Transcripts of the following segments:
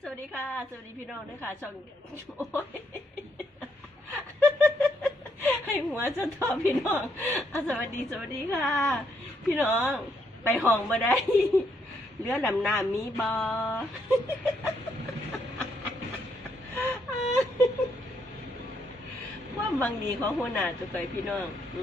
สวัสดีค่ะ สวัสดีพี่น้องด้วยค่ะช่องโอ้ยให้หัวจะทอพี่น้องอสวัสดีสวัสดีค่ะ พี่น้องไปห้องมาได้เรือดำน้ำมีบอความบางดีของหัวหน้าตัวไปพี่น้องอ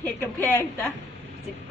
เฮ็ดกำแพงจ้ะ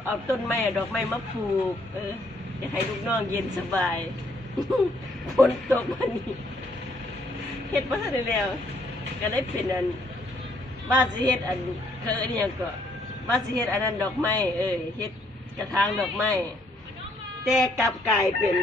เอาต้นไม้ดอกไม้มาปลูก เออจะให้ลูกน้องเย็นสบาย ฝนตกมานี่เฮ็ดมาได้แล้ว ก็ได้เป็นอันบ้านสิเฮ็ดอันเธอเนี่ยก็บ้านสิเฮ็ดอันนั้นดอกไม้เอ้ยเฮ็ดกระถางดอกไม้แต่กลับกลายเป็น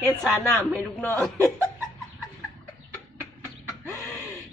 เฮ็ดสาน้ำให้ลูกน้อง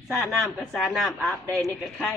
สาน้ำกับสาน้ำอาบได้นี่ก็ไข่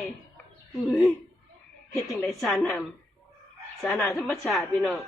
เฮ็ดจังไดสาน้ำสาน้ำธรรมชาติพี่น้อง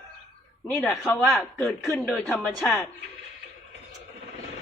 นี่แหละเขาว่าเกิดขึ้นโดยธรรมชาติ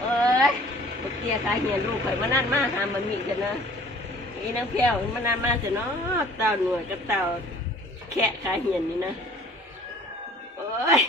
เอ้ยเมื่อกี้ตาเหียลูกข่อยมานั่นมาหามันมีกันนะอีนางแพ้วมานั่นมาจะเนาะเต่าหน่วยกับเต่าแค่ขาเหียนนี่นะโอ้ย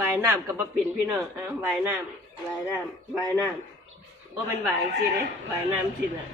วายน้ำกับปะปิ่นพี่น้องอ้าวายน้ำวายน้ำวายน้ำบ่เป็นวายสิเด้วายน้ำสิน่ะ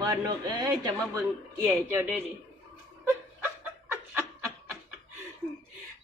บอนนกเอ้ยจะมาเบิ่งเอี่ยเจ้าได้ดิ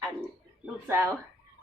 อันลูกสาว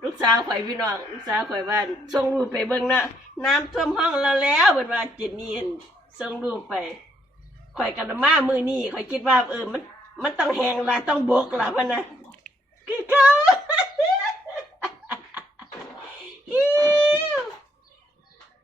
ลูกสาวข่อยพี่น้องลูกสาวข่อยบ้านส่งรูปไปเบิ่งนะน้ำท่วมห้องเราแล้วเพิ่นว่าเจนนี่เห็นส่งรูปไปข่อยกันมามือนี่ข่อยคิดว่าเออมัน มันต้องแหงละต้องบกละพันนะคือเขา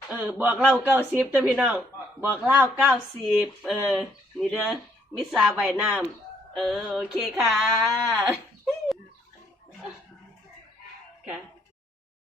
เออบอกเล่าเก้าสิบจ้ะพี่น้องบอกเล่าเก้าสิบเออนี่เด้อมิสาใบน้ำเออโอเคค่ะ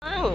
อ้าว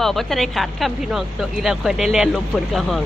บอกว่าจะได้ขาดคำพี่น้องตัวอีแล้วคอยได้เล่นลมฝนกระหอง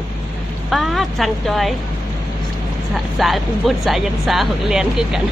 ป้าดสังจอยสาสาอุบลสายันสาของเรียนคือกัน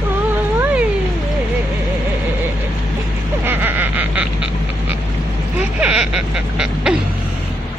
โอ้ย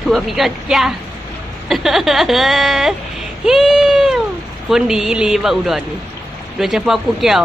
ถั่วมีก็จ้าฮิวฝนดีอีลีว่าอุดรนี่โดยเฉพาะกูแก้ว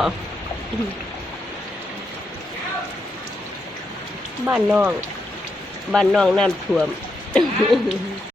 บ้านน้อง บ้านน้องน้ำท่วม